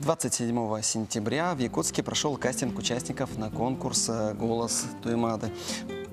27 сентября в Якутске прошел кастинг участников на конкурс э, «Голос Туймады».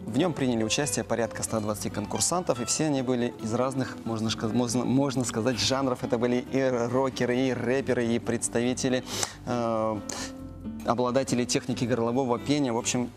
В нем приняли участие порядка 120 конкурсантов, и все они были из разных, можно, можно, можно сказать, жанров. Это были и рокеры, и рэперы, и представители, э, обладатели техники горлового пения. В общем,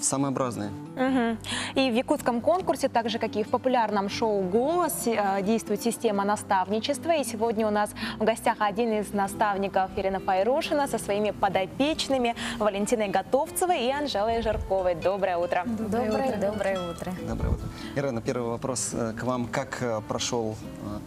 самообразные. Мгм. И в якутском конкурсе, так же как и в популярном шоу «Голос», э, действует система наставничества. И сегодня у нас в гостях один из наставников Ирина Пайрушина со своими подопечными Валентиной Готовцевой и Анжелой Жирковой. Доброе утро. Доброе, доброе утро. Доброе утро. Ирина, первый вопрос э, к вам. Как э, прошел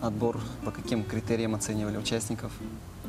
отбор, по каким критериям оценивали участников?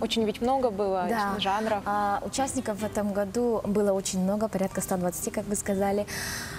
Очень ведь много было Да. жанров. А, участников в этом году было очень много, порядка 120, как вы сказали.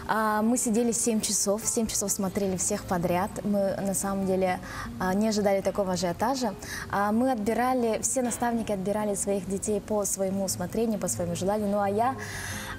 А, мы сидели 7 часов, 7 часов смотрели всех подряд. Мы на самом деле а, не ожидали такого ажиотажа. А, мы отбирали, все наставники отбирали своих детей по своему усмотрению, по своему желанию. Ну а я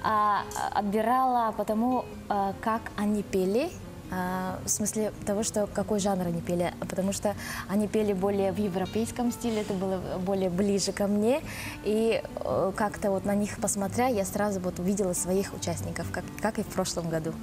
а, отбирала потому, а, как они пели, в смысле того, что какой жанр они пели, а потому что они пели более в европейском стиле, это было более ближе ко мне, и э, как-то вот на них посмотря, я сразу вот увидела своих участников, как, как и в прошлом году.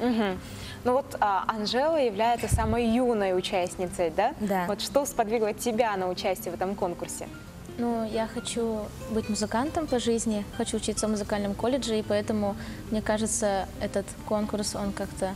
Мгм. Ну вот а, Анжела является самой юной участницей, да? Да. Вот что сподвигло тебя на участие в этом конкурсе? Ну, я хочу быть музыкантом по жизни, хочу учиться в музыкальном колледже, и поэтому, мне кажется, этот конкурс, он как-то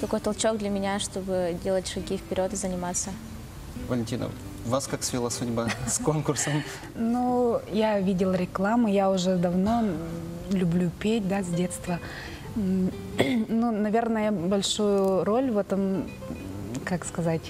такой толчок для меня, чтобы делать шаги вперед и заниматься. Валентина, вас как свела судьба с конкурсом? Ну, я видела рекламу, я уже давно люблю петь, да, с детства. Ну, наверное, большую роль в этом, как сказать,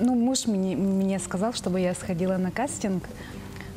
ну, муж мне, мне сказал, чтобы я сходила на кастинг.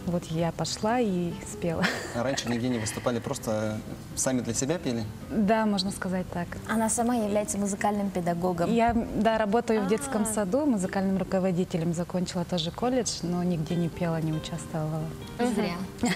Вот я пошла и спела. А раньше нигде не выступали, просто сами для себя пели? Да, можно сказать так. Она сама является музыкальным педагогом. Я, да, работаю в детском саду, музыкальным руководителем, закончила тоже колледж, но нигде не пела, не участвовала. Зря.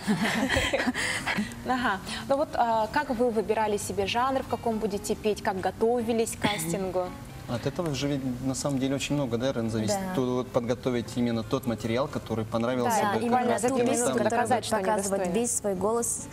Ага. Ну вот а, как вы выбирали себе жанр, в каком будете петь, как готовились к кастингу? От этого же ведь на самом деле очень много, да, Рен, зависит. Да. Тут вот подготовить именно тот материал, который понравился Да, бы как именно раз за таки ту минуту доказать, будет что достойны. весь свой голос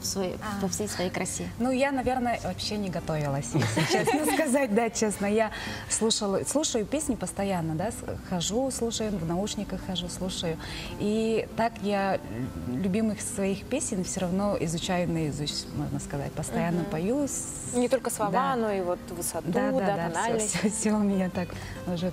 в свой- по всей своей красе. Ну, я, наверное, вообще не готовилась, если честно сказать, да, честно. Я слушала, слушаю песни постоянно, да, хожу, слушаю, в наушниках хожу, слушаю. И так я любимых своих песен все равно изучаю наизусть, можно сказать. Постоянно пою. с- Не только слова, Да. но и вот высоту, Да, да, да, да, тональность. все, все, у меня так уже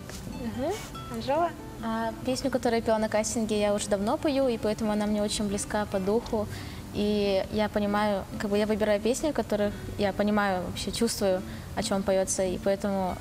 Мгм. Анжела? А песню, которую я пела на кастинге, я уже давно пою, и поэтому она мне очень близка по духу. И я понимаю, как бы я выбираю песни, в которых я понимаю, вообще чувствую, о чем поется, и поэтому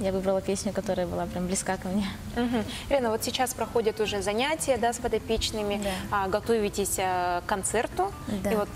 я выбрала песню, которая была прям близка ко мне. Мгм. Ирина, вот сейчас проходят уже занятия да, с подопечными, Да. а, готовитесь а, к концерту. Да. И вот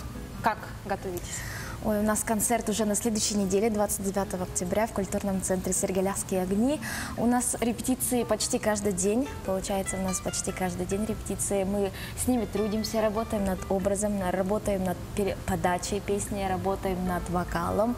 как готовитесь? Ой, у нас концерт уже на следующей неделе, 29 октября, в культурном центре «Сергеляские огни». У нас репетиции почти каждый день. Получается, у нас почти каждый день репетиции. Мы с ними трудимся, работаем над образом, работаем над подачей песни, работаем над вокалом.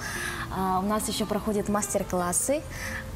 А, у нас еще проходят мастер-классы.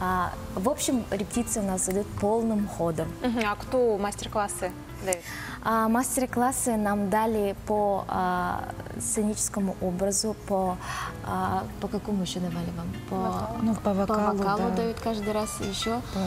А, в общем, репетиции у нас идут полным ходом. А кто мастер-классы А, Мастер-классы нам дали по а, сценическому образу, по, а, по какому еще давали вам? По, Ну, по вокалу, да. дают каждый раз еще, по,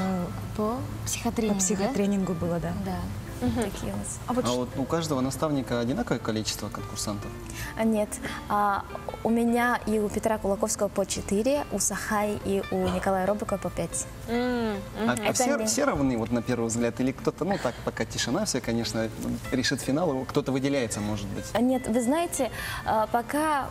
по по психотренингу, психотренингу было, да. Да, такие у нас. А вот А вот у каждого наставника одинаковое количество конкурсантов? А, нет, а, у меня и у Петра Кулаковского по 4, у Сахай и у Николая Робика по 5. М, м. А, а все, все равны, вот на первый взгляд? Или кто-то, ну так, пока тишина, все, конечно, решит финал, кто-то выделяется, может быть? А, Нет, вы знаете, а, пока,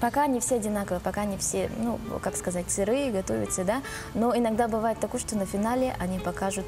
пока они все одинаковые, пока они все, ну, как сказать, сырые, готовятся, да, но иногда бывает такое, что на финале они покажут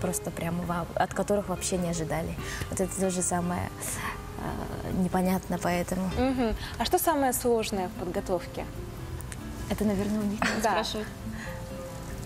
просто прямо вау, от которых вообще не ожидали. Вот это то же самое а, непонятно, поэтому Мгм. А что самое сложное в подготовке? это, наверное, у них Да. спрашивать.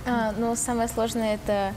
А, ну, самое сложное это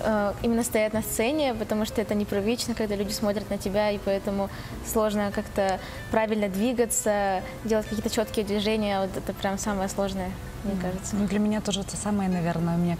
э, именно стоять на сцене, потому что это непривычно, когда люди смотрят на тебя, и поэтому сложно как-то правильно двигаться, делать какие-то четкие движения. Вот это прям самое сложное, мне кажется. Ну, для меня тоже это самое, наверное, у меня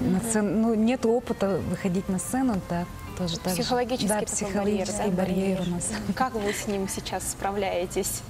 на сцену, ну, нет опыта выходить на сцену, да, тоже так. Психологический да, такой психологический барьер, да? барьер у нас. Как вы с ним сейчас справляетесь?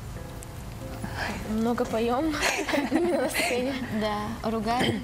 Много поем на сцене. Да, ругаем,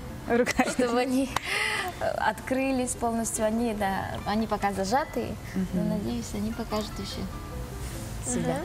чтобы они э, открылись полностью. Они, да, они пока зажатые, но, надеюсь, они покажут еще себя.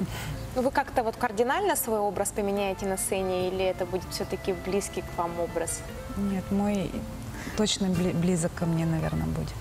Ну, Вы как-то вот кардинально свой образ поменяете на сцене или это будет все-таки близкий к вам образ? Нет, мой точно бли- близок ко мне, наверное, будет.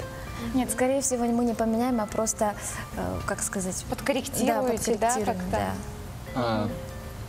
Нет, скорее всего, мы не поменяем, а просто, э, как сказать, Подкорректируете, да, подкорректируем, как-то? да. А,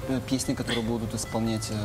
э, песни, которые будут исполнять э,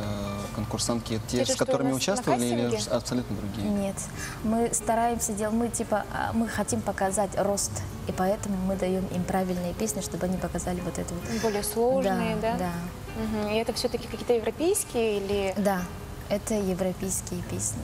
конкурсантки, те, Те же, с которыми участвовали, или абсолютно другие? Нет, мы стараемся делать, мы типа, а, мы хотим показать рост, и поэтому мы даем им правильные песни, чтобы они показали вот это вот. Более сложные, да? Да, Мгм. И это все-таки какие-то европейские или... да, это европейские песни.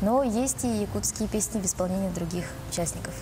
Но есть и якутские песни в исполнении других участников.